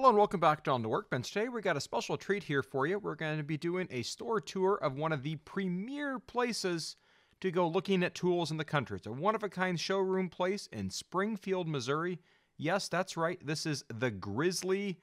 Hello and welcome back to On the Workbench. Today we got a special treat here for you. We're going to be doing a store tour of one of the premier places to go looking at tools in the country. It's a one of a kind showroom place in Springfield, Missouri. Yes, that's right. This is the Grizzly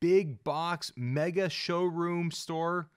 Big Box Mega Showroom store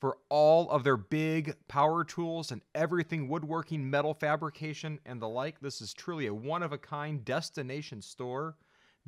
for all of their big power tools and everything woodworking, metal fabrication, and the like. This is truly a one of a kind destination store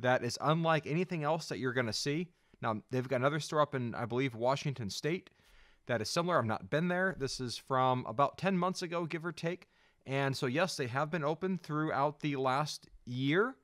that is unlike anything else that you're going to see. Now, they've got another store up in, I believe, Washington State that is similar. I've not been there. This is from about 10 months ago, give or take. And so, yes, they have been open throughout the last year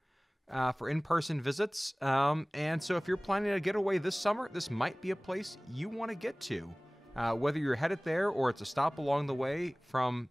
uh, for in person visits. Um, and so, if you're planning a getaway this summer, this might be a place you want to get to. Uh, whether you're headed there or it's a stop along the way from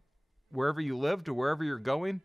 wherever you live to wherever you're going,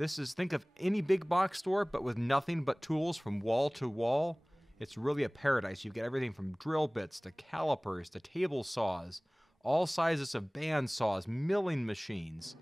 this is, think of any big box store, but with nothing but tools from wall to wall. It's really a paradise. You've got everything from drill bits to calipers to table saws, all sizes of band saws, milling machines.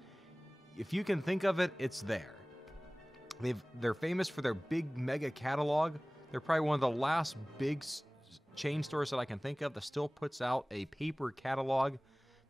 If you can think of it, it's there. They've, they're famous for their big mega catalog. They're probably one of the last big chain stores that I can think of that still puts out a paper catalog.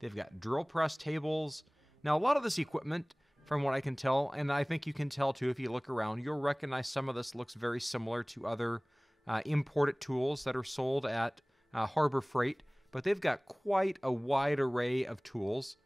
They've got drill press tables. Now, a lot of this equipment, from what I can tell, and I think you can tell too if you look around, you'll recognize some of this looks very similar to other uh, imported tools that are sold at uh, Harbor Freight, but they've got quite a wide array of tools.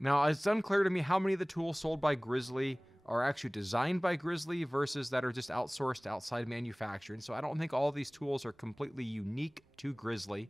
Now, it's unclear to me how many of the tools sold by Grizzly are actually designed by Grizzly versus that are just outsourced outside manufacturing. So I don't think all these tools are completely unique to Grizzly,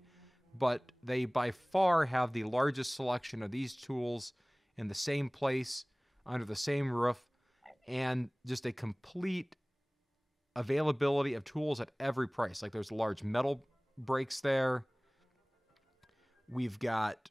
but they by far have the largest selection of these tools in the same place, under the same roof, and just a complete availability of tools at every price. Like there's large metal brakes there. We've got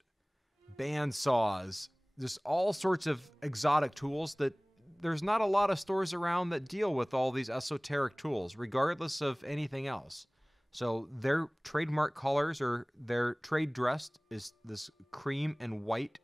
band saws, just all sorts of exotic tools that there's not a lot of stores around that deal with all these esoteric tools, regardless of anything else. So their trademark colors or their trade dress is this cream and white,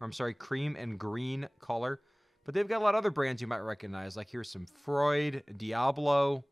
I'm sorry, cream and green color. But they've got a lot of other brands you might recognize. Like here's some Freud, Diablo.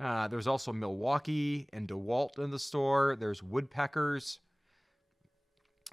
Uh, there's also Milwaukee and DeWalt in the store. There's Woodpeckers.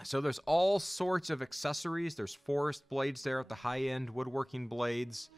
So there's all sorts of accessories. There's Forrest blades there at the high end, woodworking blades.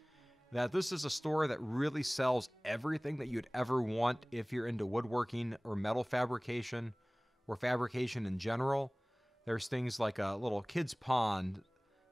That this is a store that really sells everything that you'd ever want if you're into woodworking or metal fabrication or fabrication in general. There's things like a little kid's pond,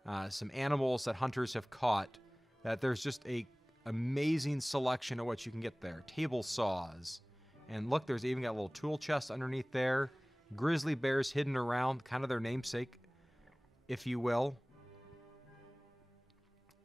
uh, some animals that hunters have caught. That there's just a amazing selection of what you can get there. Table saws, and look, there's even got a little tool chest underneath there grizzly bears hidden around, kind of their namesake, if you will.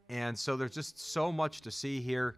And so there's just so much to see here.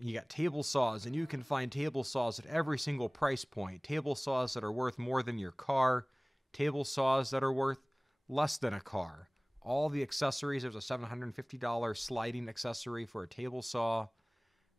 You got table saws, and you can find table saws at every single price point. Table saws that are worth more than your car, table saws that are worth less than a car. All the accessories, there's a $750 sliding accessory for a table saw.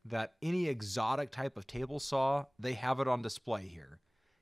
That any exotic type of table saw, they have it on display here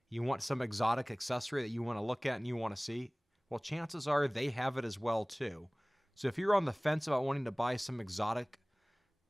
you want some exotic accessory that you want to look at and you want to see, well, chances are they have it as well too. So if you're on the fence about wanting to buy some exotic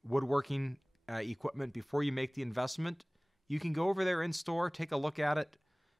woodworking uh, equipment before you make the investment, you can go over there in store, take a look at it.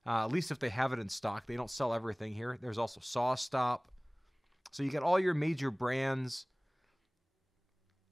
Uh, at least if they have it in stock, they don't sell everything here. There's also SawStop. So you get all your major brands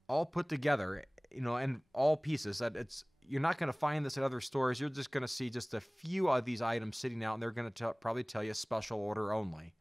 all put together, you know, and all pieces. That it's you're not going to find this at other stores. You're just going to see just a few of these items sitting out, and they're going to probably tell you special order only.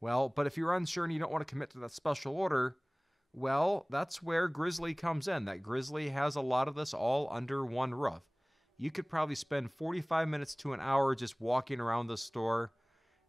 Well, but if you're unsure and you don't want to commit to that special order, well, that's where Grizzly comes in. That Grizzly has a lot of this all under one roof. You could probably spend 45 minutes to an hour just walking around the store.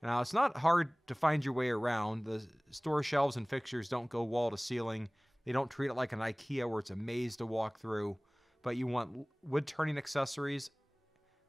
Now, it's not hard to find your way around. The store shelves and fixtures don't go wall to ceiling. They don't treat it like an IKEA where it's a maze to walk through but you want wood turning accessories,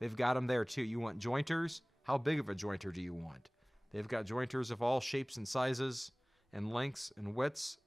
they've got them there too. You want jointers? How big of a jointer do you want? They've got jointers of all shapes and sizes and lengths and widths.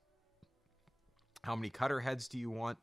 How many cutter heads do you want?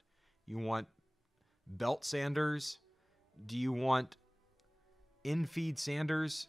You want belt sanders? Do you want in-feed sanders?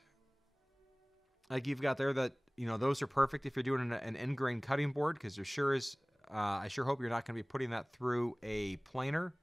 Like you've got there that, you know, those are perfect if you're doing an, an end grain cutting board because there sure is, uh, I sure hope you're not going to be putting that through a planer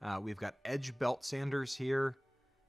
Uh, we've got edge belt sanders here.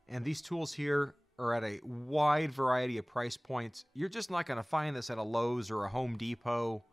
And these tools here are at a wide variety of price points. You're just not going to find this at a Lowe's or a Home Depot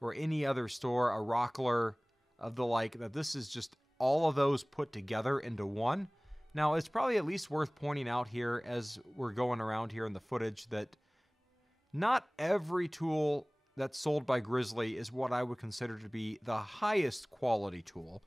or any other store, a Rockler of the like, that this is just all of those put together into one. Now, it's probably at least worth pointing out here as we're going around here in the footage that not every tool that's sold by Grizzly is what I would consider to be the highest quality tool.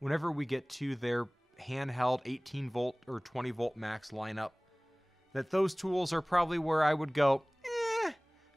Whenever we get to their handheld 18 volt or 20 volt max lineup, that those tools are probably where I would go,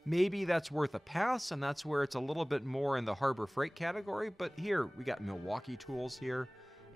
maybe that's worth a pass, and that's where it's a little bit more in the Harbor Freight category. But here, we got Milwaukee tools here,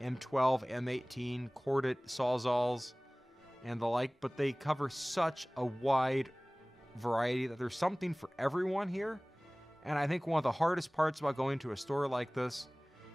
M12, M18, corded sawzalls, and the like, but they cover such a wide variety that there's something for everyone here. And I think one of the hardest parts about going to a store like this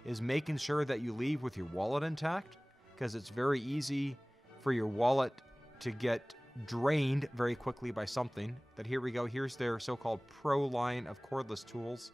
is making sure that you leave with your wallet intact because it's very easy for your wallet to get drained very quickly by something. That here we go. Here's their so-called pro line of cordless tools.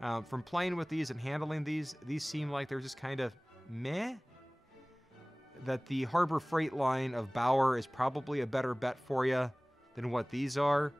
Um, from playing with these and handling these, these seem like they're just kind of meh. That the Harbor Freight line of Bauer is probably a better bet for you than what these are.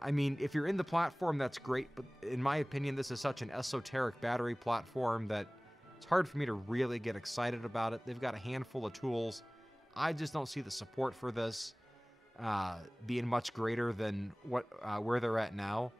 I mean, if you're in the platform, that's great, but in my opinion, this is such an esoteric battery platform that it's hard for me to really get excited about it. They've got a handful of tools. I just don't see the support for this uh, being much greater than what uh, where they're at now.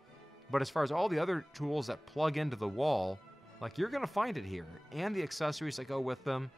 But as far as all the other tools that plug into the wall, like you're gonna find it here, and the accessories that go with them.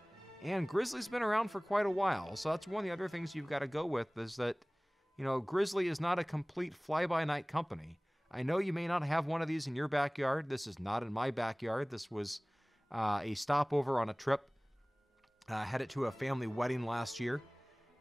And Grizzly's been around for quite a while, so that's one of the other things you've got to go with is that, you know, Grizzly is not a complete fly-by-night company. I know you may not have one of these in your backyard. This is not in my backyard. This was uh, a stopover on a trip. Uh, headed to a family wedding last year,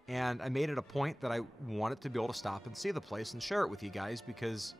and I made it a point that I wanted to be able to stop and see the place and share it with you guys because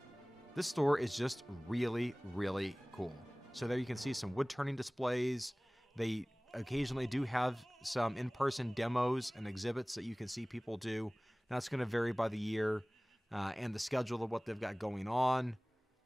this store is just really, really cool. So there you can see some wood turning displays. They occasionally do have some in-person demos and exhibits that you can see people do. That's going to vary by the year uh, and the schedule of what they've got going on.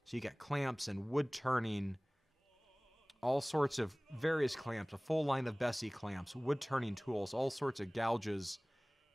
So you got clamps and wood turning, all sorts of various clamps, a full line of Bessey clamps, wood turning tools, all sorts of gouges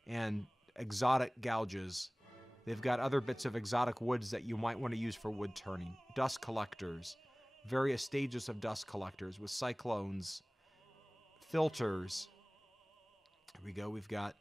and exotic gouges. They've got other bits of exotic woods that you might want to use for wood turning, dust collectors, various stages of dust collectors with cyclones, filters. Here we go. We've got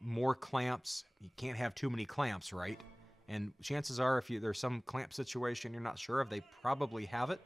more clamps. You can't have too many clamps, right? And chances are, if you, there's some clamp situation you're not sure of, they probably have it.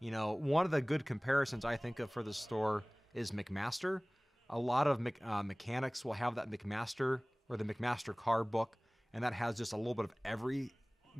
You know, one of the good comparisons I think of for the store is McMaster. A lot of me- uh, mechanics will have that McMaster or the McMaster-Carr book, and that has just a little bit of every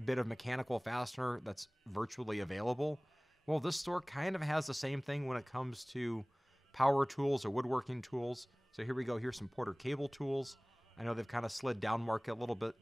bit of mechanical fastener that's virtually available. Well, this store kind of has the same thing when it comes to power tools or woodworking tools. So here we go. Here's some Porter-Cable tools. I know they've kind of slid down market a little bit,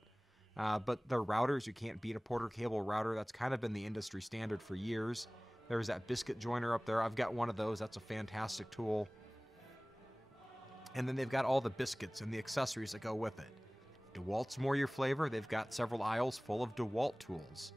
uh, but the routers, you can't beat a Porter-Cable router. That's kind of been the industry standard for years. There's that biscuit joiner up there. I've got one of those. That's a fantastic tool. And then they've got all the biscuits and the accessories that go with it. DeWalt's more your flavor. They've got several aisles full of DeWalt tools.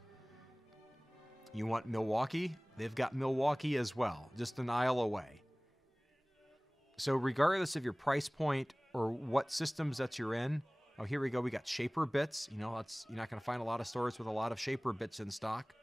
You want Milwaukee? They've got Milwaukee as well, just an aisle away. So regardless of your price point or what systems that you're in, oh here we go, we got shaper bits. You know, that's you're not going to find a lot of stores with a lot of shaper bits in stock.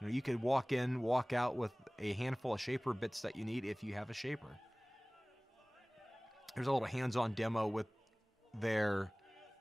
You know, you could walk in, walk out with a handful of shaper bits that you need if you have a shaper. There's a little hands-on demo with their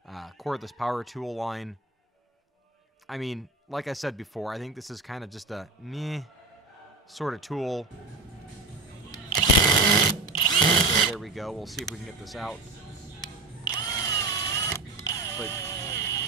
uh, cordless power tool line. I mean, like I said before, I think this is kind of just a meh sort of tool. There we go. We'll see if we can get this out. But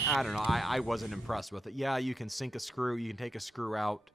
I don't know. I, I wasn't impressed with it. Yeah, you can sink a screw. You can take a screw out.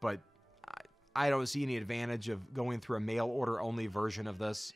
But I, I don't see any advantage of going through a mail order only version of this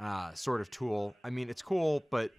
uh, sort of tool. I mean, it's cool, but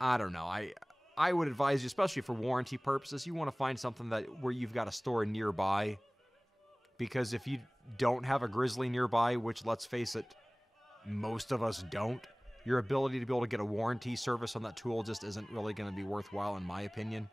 I don't know. I I would advise you, especially for warranty purposes, you want to find something that where you've got a store nearby. Because if you don't have a Grizzly nearby, which let's face it, most of us don't, your ability to be able to get a warranty service on that tool just isn't really going to be worthwhile, in my opinion.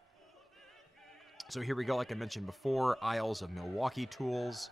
So here we go, like I mentioned before, aisles of Milwaukee tools.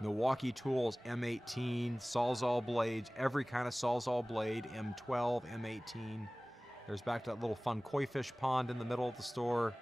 Milwaukee Tools M18, Sawzall blades, every kind of Sawzall blade, M12, M18. There's back to that little fun koi fish pond in the middle of the store.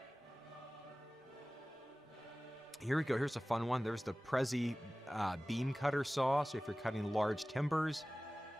Here we go. Here's a fun one. There's the Prazi uh, beam cutter saw. So if you're cutting large timbers,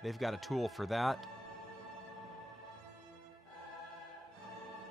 they've got a tool for that.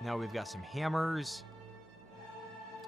Now we've got some hammers,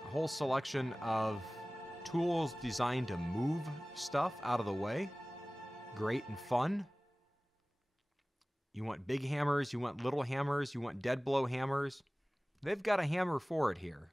a whole selection of tools designed to move stuff out of the way. Great and fun. You want big hammers, you want little hammers, you want dead blow hammers. They've got a hammer for it here.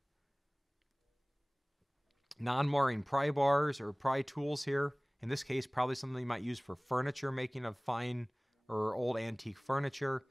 Non-marring pry bars or pry tools here. In this case, probably something you might use for furniture, making of fine or old antique furniture.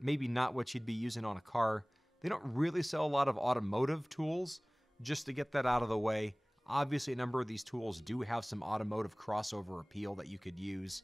Maybe not what you'd be using on a car. They don't really sell a lot of automotive tools, just to get that out of the way. Obviously, a number of these tools do have some automotive crossover appeal that you could use.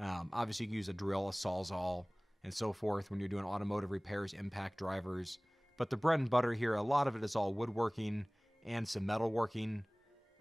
Um, obviously, you can use a drill, a sawzall, and so forth when you're doing automotive repairs, impact drivers. But the bread and butter here, a lot of it is all woodworking and some metalworking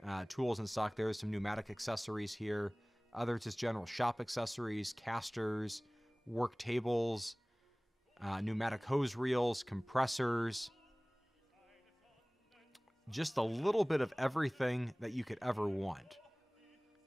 uh, tools in stock. There's some pneumatic accessories here. Others just general shop accessories, casters, work tables, uh, pneumatic hose reels, compressors, just a little bit of everything that you could ever want.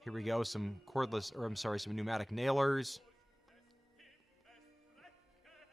Here we go, some cordless, or I'm sorry, some pneumatic nailers,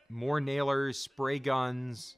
more nailers, spray guns.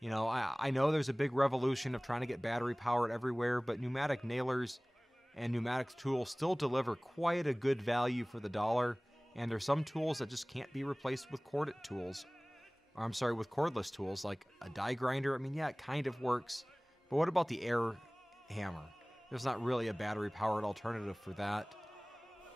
You know, I, I know there's a big revolution of trying to get battery powered everywhere, but pneumatic nailers and pneumatic tools still deliver quite a good value for the dollar. And there's some tools that just can't be replaced with corded tools. Or I'm sorry, with cordless tools like a die grinder. I mean, yeah, it kind of works but what about the air hammer? There's not really a battery powered alternative for that.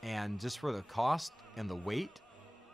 And just for the cost and the weight,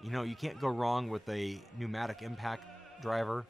you know, you can't go wrong with a pneumatic impact driver.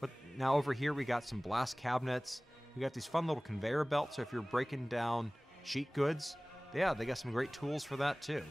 But now over here we got some blast cabinets. We got these fun little conveyor belts. So if you're breaking down sheet goods, yeah, they got some great tools for that too.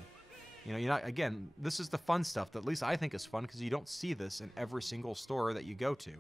You know, you're not again, this is the fun stuff that at least I think is fun because you don't see this in every single store that you go to.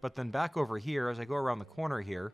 But then back over here, as I go around the corner here,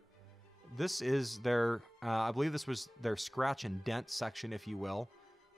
this is their, uh, I believe this was their scratch and dent section, if you will,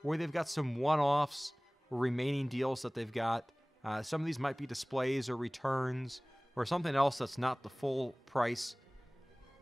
where they've got some one-offs or remaining deals that they've got. Uh, some of these might be displays or returns or something else that's not the full price.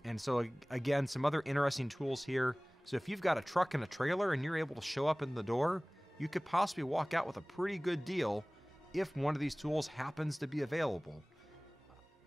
And so again, some other interesting tools here. So if you've got a truck and a trailer and you're able to show up in the door, you could possibly walk out with a pretty good deal if one of these tools happens to be available.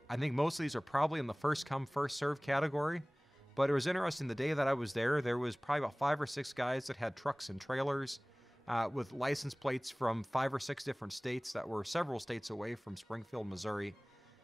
I think most of these are probably in the first come, first serve category. But it was interesting the day that I was there, there was probably about five or six guys that had trucks and trailers uh, with license plates from five or six different states that were several states away from Springfield, Missouri.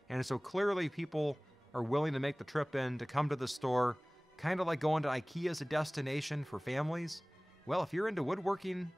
And so clearly people are willing to make the trip in to come to the store, kind of like going to IKEA as a destination for families. Well, if you're into woodworking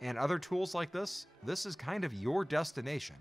and other tools like this, this is kind of your destination.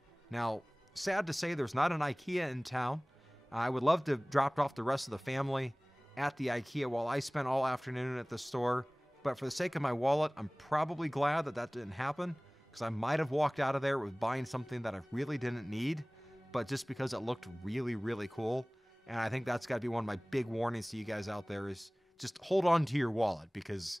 Now, sad to say there's not an IKEA in town. I would love to have dropped off the rest of the family at the IKEA while I spent all afternoon at the store. But for the sake of my wallet, I'm probably glad that that didn't happen because I might have walked out of there with buying something that I really didn't need, but just because it looked really, really cool. And I think that's got to be one of my big warnings to you guys out there is just hold on to your wallet because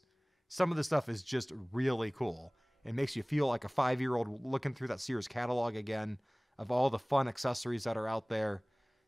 some of the stuff is just really cool. It makes you feel like a five year old looking through that Sears catalog again of all the fun accessories that are out there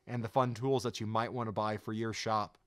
and the fun tools that you might want to buy for your shop.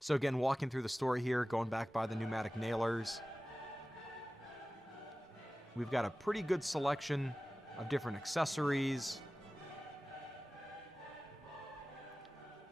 So again, walking through the store here, going back by the pneumatic nailers. We've got a pretty good selection of different accessories.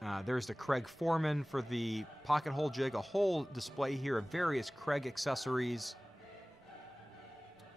Uh, there's the Kreg Foreman for the pocket hole jig, a whole display here of various Kreg accessories.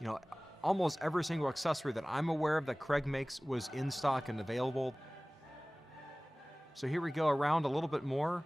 You know, almost every single accessory that I'm aware of that Kreg makes was in stock and available. So here we go around a little bit more.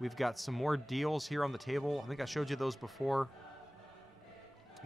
We've got some more deals here on the table. I think I showed you those before.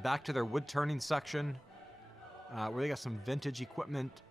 Back to their wood turning section, uh, where they got some vintage equipment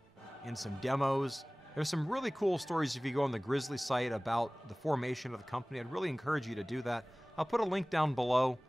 and some demos. There's some really cool stories if you go on the Grizzly site about the formation of the company. I'd really encourage you to do that. I'll put a link down below.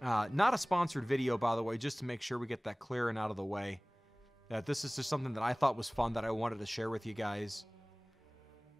Uh, not a sponsored video, by the way, just to make sure we get that clear and out of the way. That this is just something that I thought was fun that I wanted to share with you guys.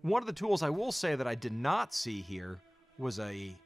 One of the tools I will say that I did not see here was a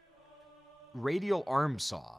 radial arm saw.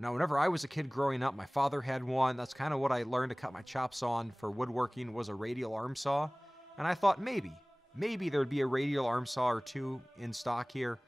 Now, whenever I was a kid growing up, my father had one. That's kind of what I learned to cut my chops on for woodworking was a radial arm saw. And I thought maybe, maybe there'd be a radial arm saw or two in stock here.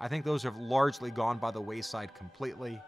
I think those have largely gone by the wayside completely.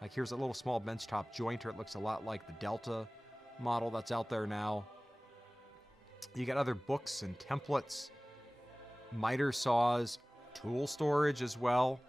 Like here's a little small benchtop jointer. It looks a lot like the Delta model that's out there now. You got other books and templates, miter saws, tool storage as well.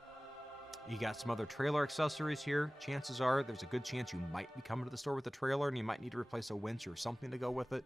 You got some other trailer accessories here. Chances are there's a good chance you might be coming to the store with a trailer and you might need to replace a winch or something to go with it.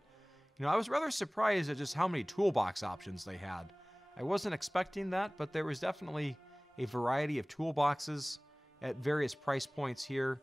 You know, I was rather surprised at just how many toolbox options they had. I wasn't expecting that, but there was definitely a variety of toolboxes at various price points here.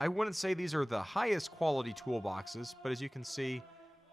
I wouldn't say these are the highest quality toolboxes, but as you can see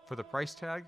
for the price tag,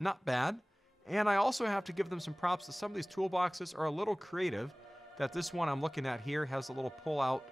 not bad. And I also have to give them some props that some of these toolboxes are a little creative. That this one I'm looking at here has a little pull-out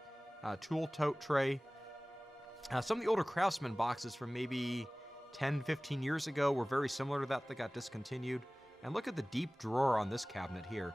uh, tool tote tray. Uh, some of the older Craftsman boxes from maybe 10, 15 years ago were very similar to that that got discontinued. And look at the deep drawer on this cabinet here.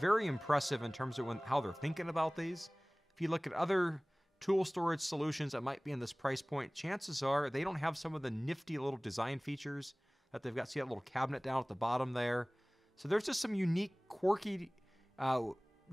Very impressive in terms of when, how they're thinking about these. If you look at other tool storage solutions that might be in this price point, chances are they don't have some of the nifty little design features that they've got. See that little cabinet down at the bottom there? So there's just some unique, quirky uh,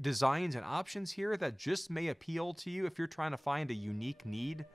designs and options here that just may appeal to you if you're trying to find a unique need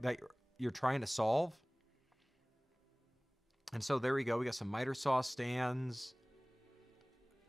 that you're trying to solve. And so there we go. We got some miter saw stands,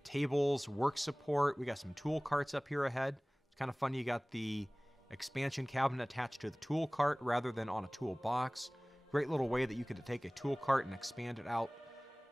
tables, work support. We got some tool carts up here ahead. It's kind of funny. You got the expansion cabinet attached to the tool cart rather than on a toolbox. Great little way that you could take a tool cart and expand it out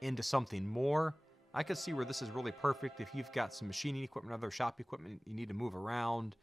into something more. I could see where this is really perfect if you've got some machining equipment, other shop equipment you need to move around,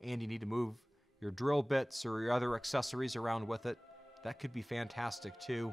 and you need to move your drill bits or your other accessories around with it. That could be fantastic too.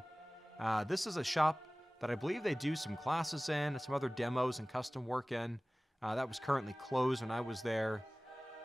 Uh, this is a shop that I believe they do some classes in, some other demos and custom work in. Uh, that was currently closed when I was there.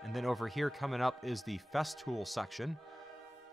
And then over here coming up is the Festool section.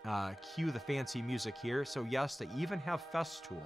Uh, cue the fancy music here. So yes, they even have Festool.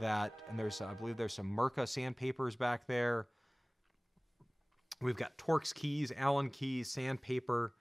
That and there's I believe there's some Mirka sandpapers back there. We've got Torx keys, Allen keys, sandpaper,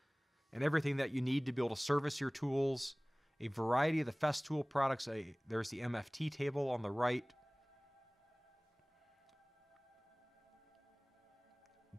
and everything that you need to be able to service your tools a variety of the Festool products. A, there's the MFT table on the right.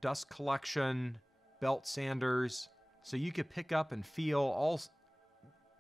Dust collection, belt sanders. So you could pick up and feel all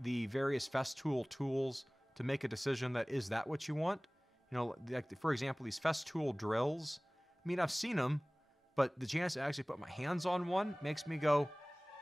the various Festool tools to make a decision that is that what you want? You know, like for example, these Festool drills. I mean, I've seen them, but the chance to actually put my hands on one makes me go,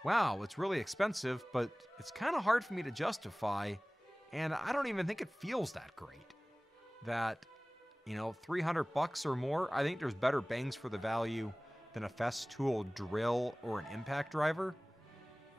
wow, it's really expensive, but it's kind of hard for me to justify, and I don't even think it feels that great. That, you know, 300 bucks or more, I think there's better bangs for the value than a Festool drill or an impact driver.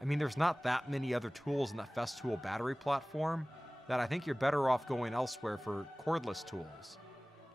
I mean, there's not that many other tools in that Festool battery platform that I think you're better off going elsewhere for cordless tools.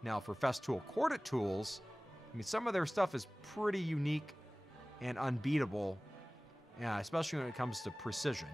Now, for Festool corded tools, I mean, some of their stuff is pretty unique and unbeatable yeah, especially when it comes to precision.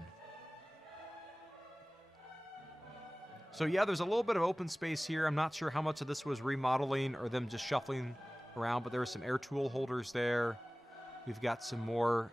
So yeah, there's a little bit of open space here. I'm not sure how much of this was remodeling or them just shuffling around, but there are some air tool holders there. We've got some more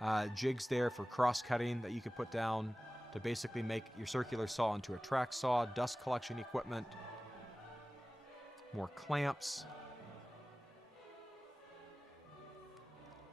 uh, jigs there for cross-cutting that you could put down to basically make your circular saw into a track saw, dust collection equipment, more clamps,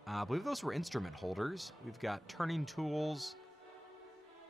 Uh, I believe those were instrument holders. We've got turning tools.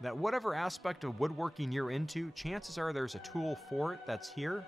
That whatever aspect of woodworking you're into, chances are there's a tool for it that's here.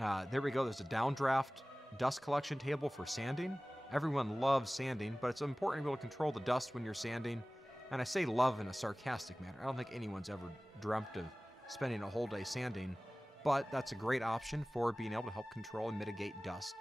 Uh, there we go. There's a downdraft dust collection table for sanding. Everyone loves sanding, but it's important to be able to control the dust when you're sanding. And I say love in a sarcastic manner. I don't think anyone's ever dreamt of spending a whole day sanding, but that's a great option for being able to help control and mitigate dust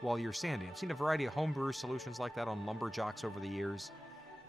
while you're sanding. I've seen a variety of homebrew solutions like that on LumberJocks over the years,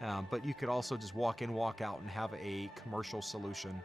um, but you could also just walk in, walk out, and have a commercial solution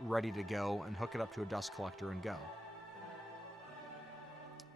ready to go and hook it up to a dust collector and go.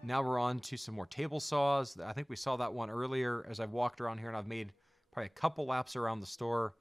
Now we're on to some more table saws. I think we saw that one earlier as I've walked around here and I've made probably a couple laps around the store.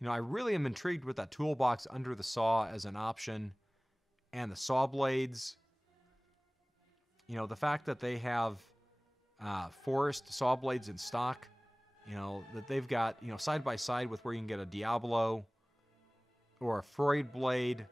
You know, I really am intrigued with that toolbox under the saw as an option and the saw blades. You know, the fact that they have uh, Forrest saw blades in stock. You know that they've got you know side by side with where you can get a Diablo or a Freud blade.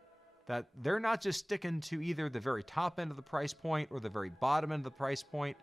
That they're not just sticking to either the very top end of the price point or the very bottom end of the price point.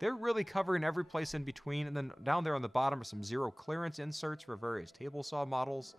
They're really covering every place in between. And then down there on the bottom are some zero clearance inserts for various table saw models.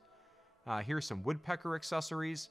Uh, here's some woodpecker accessories.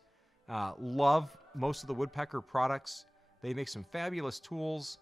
Uh, love most of the woodpecker products. They make some fabulous tools.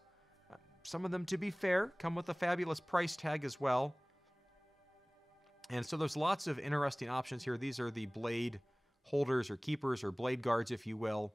Some of them, to be fair, come with a fabulous price tag as well. And so there's lots of interesting options here. These are the blade holders or keepers or blade guards, if you will.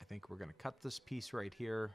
I think we're going to cut this piece right here.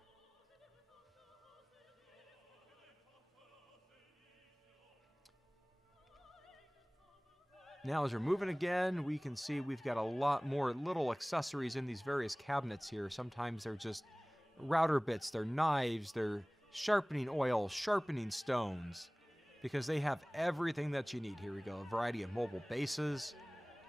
Now as we're moving again, we can see we've got a lot more little accessories in these various cabinets here. Sometimes they're just router bits, they're knives, they're sharpening oil, sharpening stones, because they have everything that you need. Here we go, a variety of mobile bases.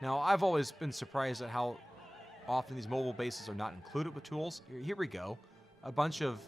Now, I've always been surprised at how often these mobile bases are not included with tools. Here we go, a bunch of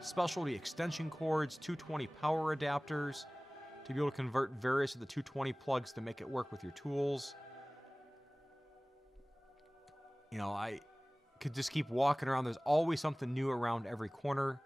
specialty extension cords, 220 power adapters, to be able to convert various of the 220 plugs to make it work with your tools. You know, I could just keep walking around. There's always something new around every corner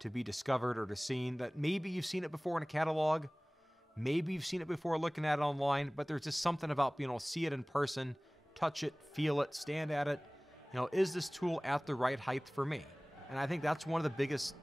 to be discovered or to seen that maybe you've seen it before in a catalog. Maybe you've seen it before looking at it online, but there's just something about being able to see it in person, touch it, feel it, stand at it. You know, is this tool at the right height for me? And I think that's one of the biggest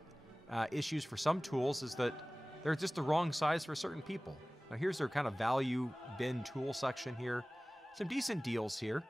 uh, issues for some tools is that they're just the wrong size for certain people. Now here's their kind of value bin tool section here. Some decent deals here.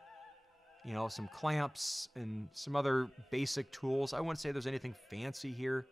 You know, some clamps and some other basic tools. I wouldn't say there's anything fancy here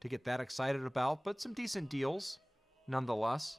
to get that excited about, but some decent deals nonetheless.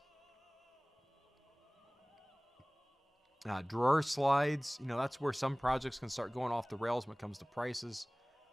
Uh, drawer slides, you know, that's where some projects can start going off the rails when it comes to prices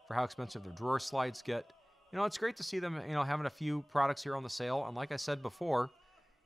for how expensive their drawer slides get you know, it's great to see them, you know, having a few products here on the sale. And like I said before,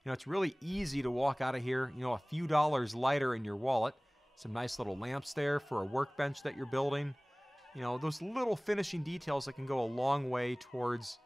you know, it's really easy to walk out of here, you know, a few dollars lighter in your wallet. Some nice little lamps there for a workbench that you're building. You know, those little finishing details that can go a long way towards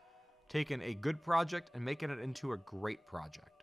taking a good project and making it into a great project.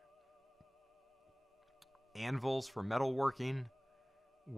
Anvils for metalworking,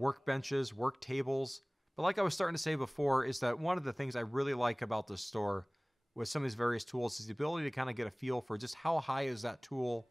workbenches, work tables. But like I was starting to say before, is that one of the things I really like about this store with some of these various tools is the ability to kind of get a feel for just how high is that tool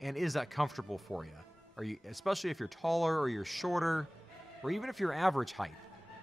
and is that comfortable for you? Are you especially if you're taller or you're shorter or even if you're average height,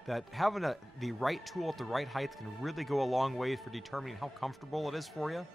that having a, the right tool at the right height can really go a long way for determining how comfortable it is for you.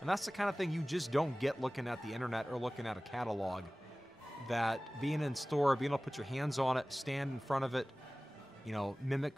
And that's the kind of thing you just don't get looking at the internet or looking at a catalog. That being in store, being able to put your hands on it, stand in front of it, you know, mimic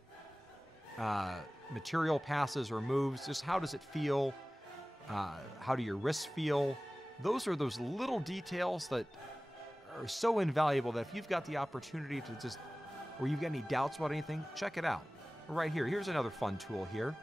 uh, material passes or moves? Just how does it feel? Uh, how do your wrists feel? Those are those little details that are so invaluable that if you've got the opportunity to just, or you've got any doubts about anything, check it out. Right here, here's another fun tool here.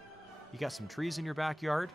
You got some trees in your backyard.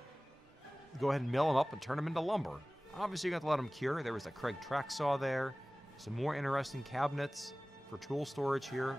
Go ahead and mill them up and turn them into lumber. Obviously, you got to let them cure. There was a Kreg track saw there. Some more interesting cabinets for tool storage here.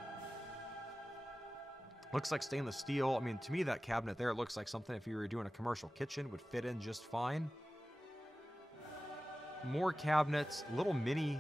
Looks like stainless steel. I mean, to me, that cabinet there looks like something if you were doing a commercial kitchen would fit in just fine. More cabinets, little mini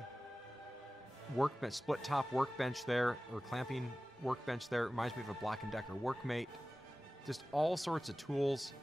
workbench, split top workbench there, or clamping workbench there. Reminds me of a Black & Decker workmate. Just all sorts of tools.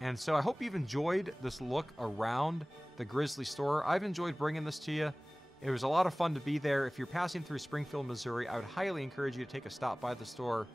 And so I hope you've enjoyed this look around the Grizzly store. I've enjoyed bringing this to you. It was a lot of fun to be there. If you're passing through Springfield, Missouri, I would highly encourage you to take a stop by the store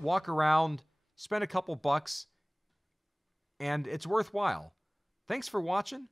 walk around, spend a couple bucks, and it's worthwhile. Thanks for watching.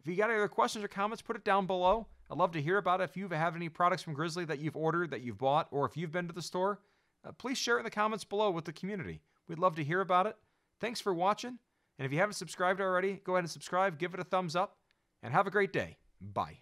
If you got any other questions or comments, put it down below. I'd love to hear about it. If you have any products from Grizzly that you've ordered, that you've bought, or if you've been to the store, uh, please share it in the comments below with the community. We'd love to hear about it. Thanks for watching. And if you haven't subscribed already, go ahead and subscribe, give it a thumbs up, and have a great day. Bye.